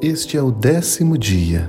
Este é o décimo dia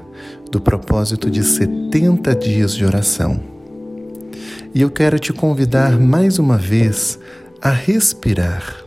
do propósito de 70 dias de oração. E eu quero te convidar mais uma vez a respirar.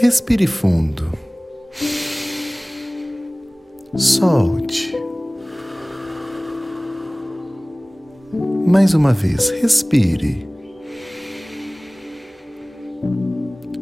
Respire fundo. Solte. Mais uma vez, respire.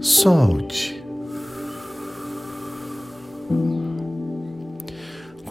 Solte.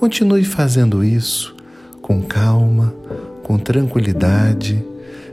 Continue fazendo isso com calma, com tranquilidade,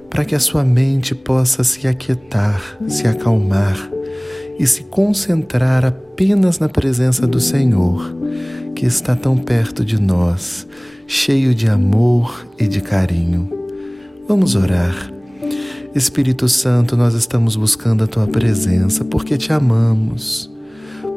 para que a sua mente possa se aquietar, se acalmar e se concentrar apenas na presença do Senhor, que está tão perto de nós, cheio de amor e de carinho. Vamos orar. Espírito Santo, nós estamos buscando a tua presença porque te amamos,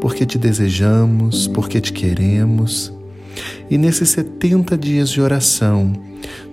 porque te desejamos, porque te queremos e nesses 70 dias de oração,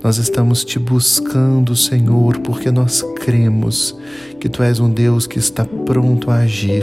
nós estamos te buscando, Senhor, porque nós cremos que Tu és um Deus que está pronto a agir,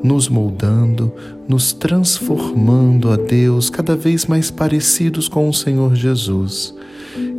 nos moldando, nos transformando, ó Deus, cada vez mais parecidos com o Senhor Jesus.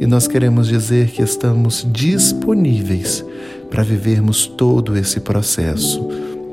E nós queremos dizer que estamos disponíveis para vivermos todo esse processo.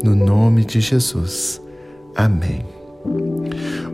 No nome de Jesus. Amém.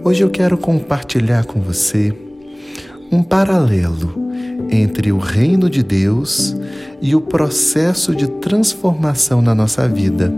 Hoje eu quero compartilhar com você um paralelo entre o reino de Deus e o processo de transformação na nossa vida.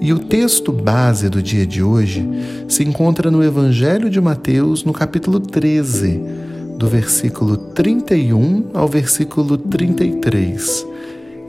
E o texto base do dia de hoje se encontra no Evangelho de Mateus, no capítulo 13, do versículo 31 ao versículo 33.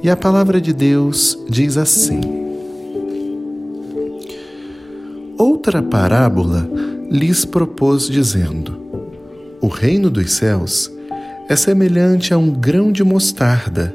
E a palavra de Deus diz assim: Outra parábola lhes propôs, dizendo: O reino dos céus é semelhante a um grão de mostarda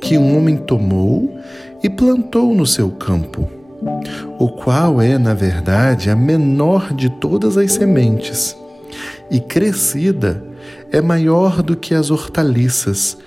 que um homem tomou e plantou no seu campo, o qual é, na verdade, a menor de todas as sementes, e crescida é maior do que as hortaliças,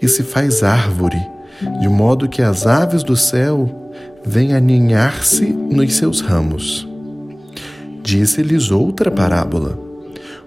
e se faz árvore, de modo que as aves do céu vêm aninhar-se nos seus ramos. Disse-lhes outra parábola: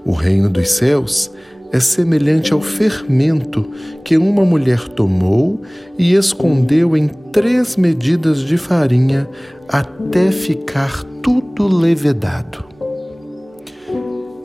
O reino dos céus é semelhante ao fermento que uma mulher tomou e escondeu em três medidas de farinha até ficar tudo levedado.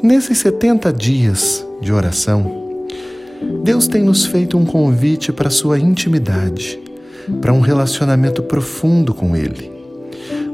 Nesses 70 dias de oração, Deus tem nos feito um convite para sua intimidade, para um relacionamento profundo com Ele.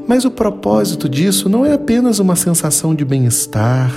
Mas o propósito disso não é apenas uma sensação de bem-estar,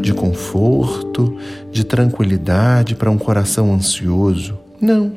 de conforto, de tranquilidade para um coração ansioso. Não.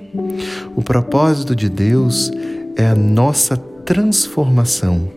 O propósito de Deus é a nossa transformação.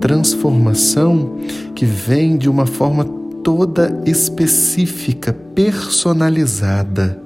Transformação que vem de uma forma toda específica, personalizada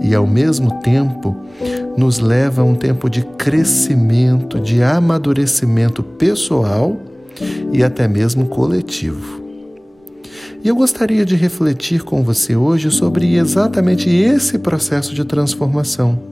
e, ao mesmo tempo, nos leva a um tempo de crescimento, de amadurecimento pessoal e até mesmo coletivo. E eu gostaria de refletir com você hoje sobre exatamente esse processo de transformação.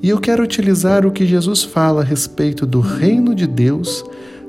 E eu quero utilizar o que Jesus fala a respeito do reino de Deus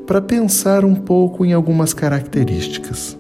para pensar um pouco em algumas características.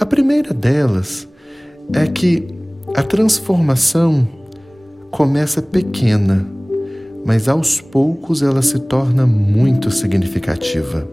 A primeira delas é que a transformação começa pequena, mas aos poucos ela se torna muito significativa.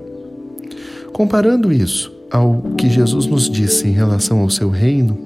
Comparando isso ao que Jesus nos disse em relação ao seu reino,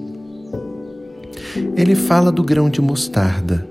ele fala do grão de mostarda,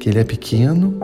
que ele é pequeno,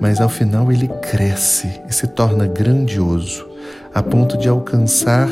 mas ao final ele cresce e se torna grandioso, a ponto de alcançar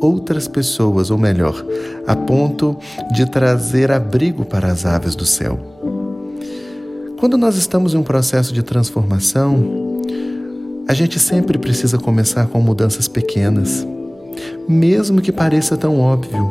outras pessoas, ou melhor, a ponto de trazer abrigo para as aves do céu. Quando nós estamos em um processo de transformação, a gente sempre precisa começar com mudanças pequenas, mesmo que pareça tão óbvio.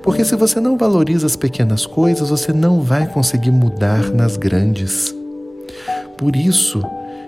Porque se você não valoriza as pequenas coisas, você não vai conseguir mudar nas grandes. Por isso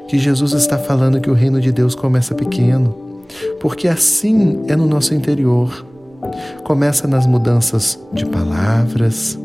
que Jesus está falando que o reino de Deus começa pequeno, porque assim é no nosso interior. Começa nas mudanças de palavras,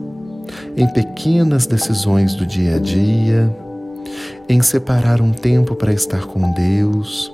em pequenas decisões do dia a dia, em separar um tempo para estar com Deus,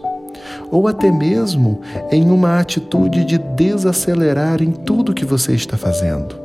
ou até mesmo em uma atitude de desacelerar em tudo que você está fazendo.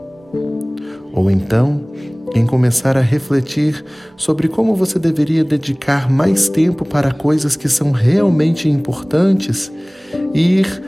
Ou então, em começar a refletir sobre como você deveria dedicar mais tempo para coisas que são realmente importantes e ir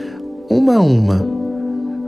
uma a uma,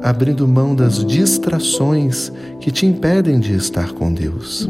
abrindo mão das distrações que te impedem de estar com Deus.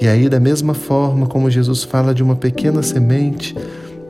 E aí, da mesma forma como Jesus fala de uma pequena semente,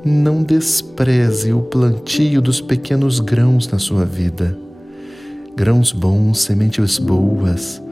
não despreze o plantio dos pequenos grãos na sua vida. Grãos bons, sementes boas.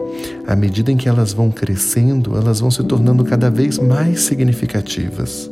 À medida em que elas vão crescendo, elas vão se tornando cada vez mais significativas.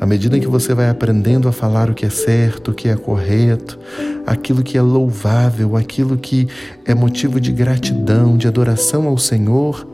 À medida que você vai aprendendo a falar o que é certo, o que é correto, aquilo que é louvável, aquilo que é motivo de gratidão, de adoração ao Senhor,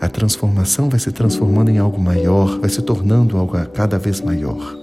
a transformação vai se transformando em algo maior, vai se tornando algo cada vez maior.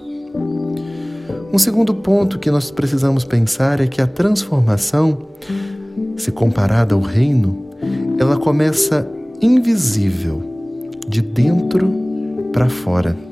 Um segundo ponto que nós precisamos pensar é que a transformação, se comparada ao reino, ela começa invisível, de dentro para fora.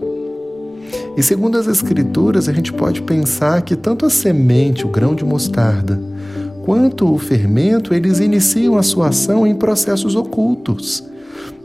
E segundo as Escrituras, a gente pode pensar que tanto a semente, o grão de mostarda, quanto o fermento, eles iniciam a sua ação em processos ocultos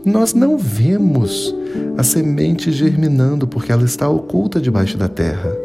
nós não vemos a semente germinando porque ela está oculta debaixo da terra.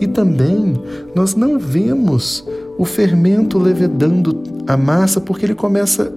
E também nós não vemos o fermento levedando a massa porque ele começa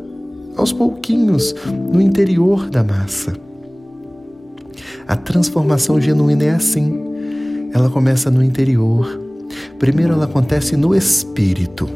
aos pouquinhos no interior da massa. A transformação genuína é assim. Ela começa no interior. Primeiro ela acontece no espírito,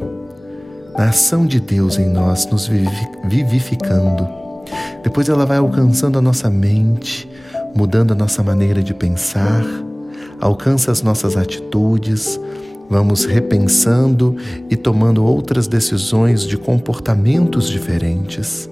na ação de Deus em nós, nos vivificando. Depois ela vai alcançando a nossa mente, mudando a nossa maneira de pensar, alcança as nossas atitudes, vamos repensando e tomando outras decisões de comportamentos diferentes.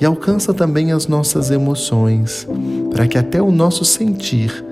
E alcança também as nossas emoções, para que até o nosso sentir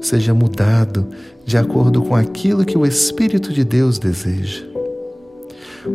seja mudado de acordo com aquilo que o Espírito de Deus deseja.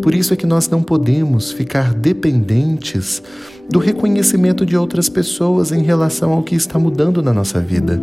Por isso é que nós não podemos ficar dependentes do reconhecimento de outras pessoas em relação ao que está mudando na nossa vida.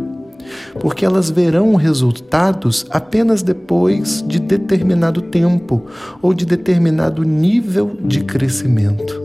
Porque elas verão resultados apenas depois de determinado tempo ou de determinado nível de crescimento.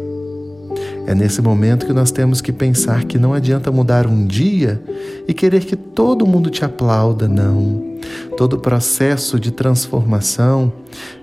É nesse momento que nós temos que pensar que não adianta mudar um dia e querer que todo mundo te aplauda, não. Todo processo de transformação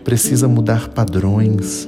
precisa mudar padrões,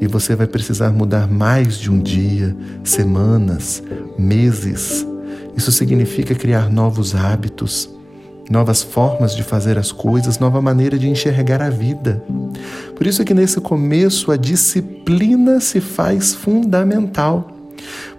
e você vai precisar mudar mais de um dia, semanas, meses. Isso significa criar novos hábitos, novas formas de fazer as coisas, nova maneira de enxergar a vida. Por isso é que nesse começo a disciplina se faz fundamental.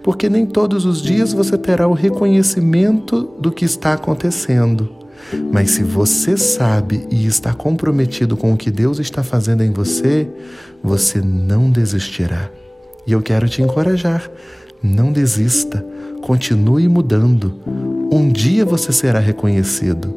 Porque nem todos os dias você terá o reconhecimento do que está acontecendo. Mas se você sabe e está comprometido com o que Deus está fazendo em você, você não desistirá. E eu quero te encorajar. Não desista. Continue mudando. Um dia você será reconhecido.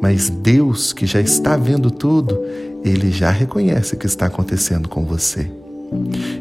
Mas Deus, que já está vendo tudo, ele já reconhece o que está acontecendo com você.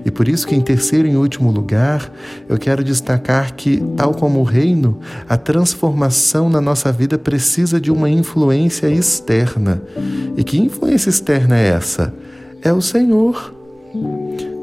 E por isso que em terceiro e último lugar, eu quero destacar que, tal como o reino, a transformação na nossa vida precisa de uma influência externa. E que influência externa é essa? É o Senhor.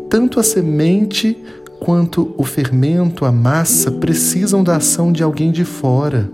Tanto a semente quanto o fermento, a massa, precisam da ação de alguém de fora.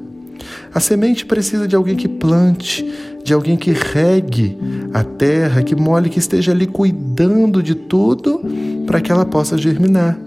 A semente precisa de alguém que plante, de alguém que regue a terra, que mole, que esteja ali cuidando de tudo para que ela possa germinar.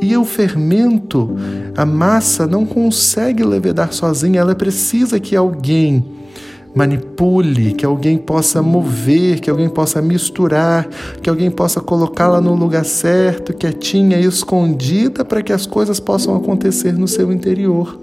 E o fermento, a massa, não consegue levedar sozinha, ela precisa que alguém manipule, que alguém possa mover, que alguém possa misturar, que alguém possa colocá-la no lugar certo, quietinha escondida, para que as coisas possam acontecer no seu interior.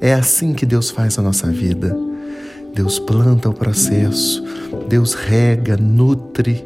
É assim que Deus faz a nossa vida. Deus planta o processo, Deus rega, nutre,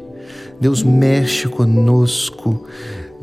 Deus mexe conosco,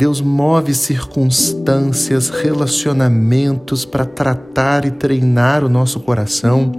Deus move circunstâncias, relacionamentos para tratar e treinar o nosso coração,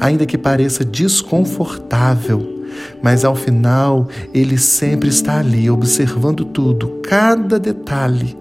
ainda que pareça desconfortável, mas ao final ele sempre está ali, observando tudo, cada detalhe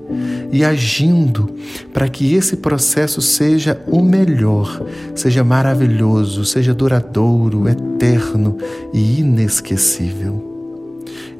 e agindo para que esse processo seja o melhor, seja maravilhoso, seja duradouro, eterno e inesquecível.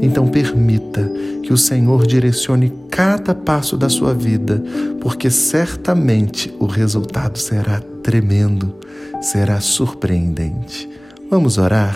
Então, permita que o Senhor direcione cada passo da sua vida, porque certamente o resultado será tremendo, será surpreendente. Vamos orar?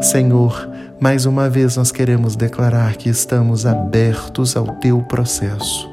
Senhor, mais uma vez nós queremos declarar que estamos abertos ao teu processo.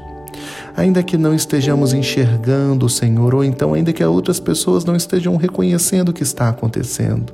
Ainda que não estejamos enxergando o Senhor, ou então ainda que outras pessoas não estejam reconhecendo o que está acontecendo.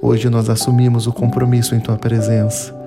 Hoje nós assumimos o compromisso em tua presença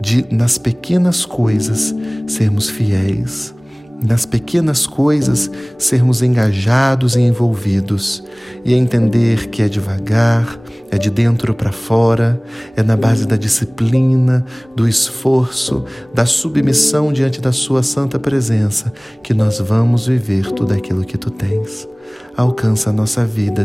de, nas pequenas coisas, sermos fiéis, nas pequenas coisas, sermos engajados e envolvidos, e entender que é devagar, é de dentro para fora, é na base da disciplina, do esforço, da submissão diante da Sua santa presença que nós vamos viver tudo aquilo que tu tens. Alcança a nossa vida,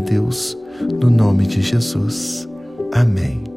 Deus, no nome de Jesus. Amém.